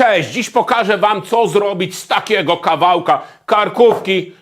Cześć, dziś pokażę Wam, co zrobić z takiego kawałka karkówki,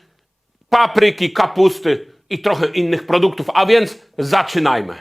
papryki, kapusty i trochę innych produktów. A więc zaczynajmy.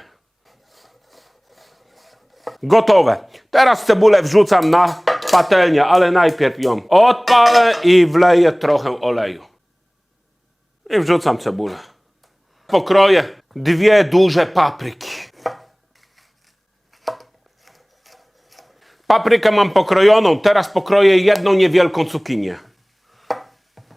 Gotowe. Teraz cebulę wrzucam na patelnię, ale najpierw ją odpalę i wleję trochę oleju. I wrzucam cebulę. Pokroję dwie duże papryki. Paprykę mam pokrojoną, teraz pokroję jedną niewielką cukinię.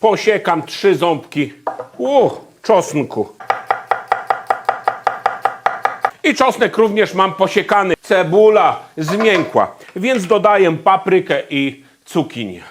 Posiekam trzy ząbki u, czosnku. I czosnek również mam posiekany. Cebula zmiękła, więc dodaję paprykę i cukinię.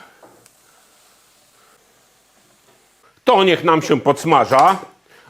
To niech nam się podsmaża,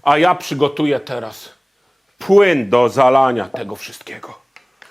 a ja przygotuję teraz płyn do zalania tego wszystkiego.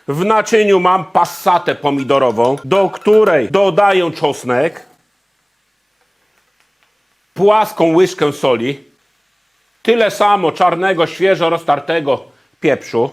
W naczyniu mam passatę pomidorową, do której dodaję czosnek, płaską łyżkę soli, tyle samo czarnego, świeżo roztartego pieprzu,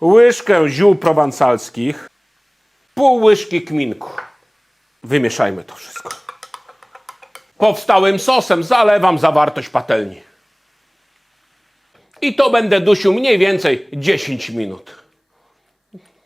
łyżkę ziół prowansalskich, pół łyżki kminku. Wymieszajmy to wszystko. Powstałym sosem zalewam zawartość patelni. I to będę dusił mniej więcej 10 minut.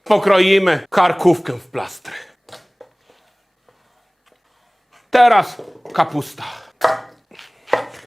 Pokroimy karkówkę w plastry. Teraz kapusta.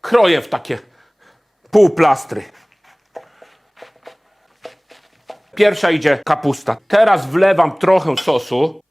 Kroję w takie półplastry. Pierwsza idzie kapusta. Teraz wlewam trochę sosu.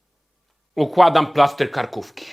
Układam plastry karkówki.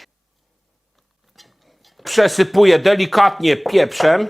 Przesypuję delikatnie pieprzem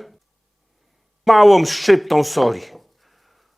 małą szczyptą soli.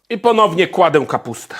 I ponownie kładę kapustę.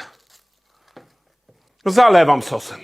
Zalewam sosem.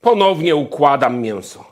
Ponownie układam mięso.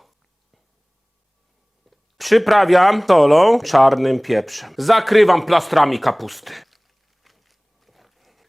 Przyprawiam solą, czarnym pieprzem. Zakrywam plastrami kapusty.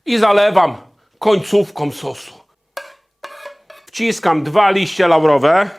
I zalewam końcówką sosu. Wciskam dwa liście laurowe,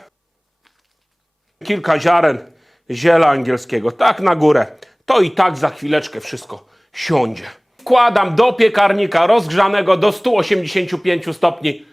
kilka ziaren ziela angielskiego, tak na górę. To i tak za chwileczkę wszystko siądzie. Wkładam do piekarnika rozgrzanego do 185 stopni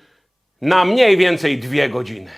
na mniej więcej dwie godziny.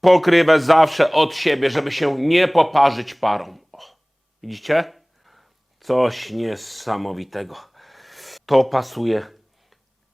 Pokrywę zawsze od siebie, żeby się nie poparzyć parą. O, widzicie? Coś niesamowitego. To pasuje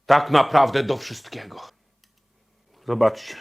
tak naprawdę do wszystkiego. Zobaczcie.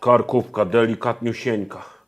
Karkówka delikatniusieńka.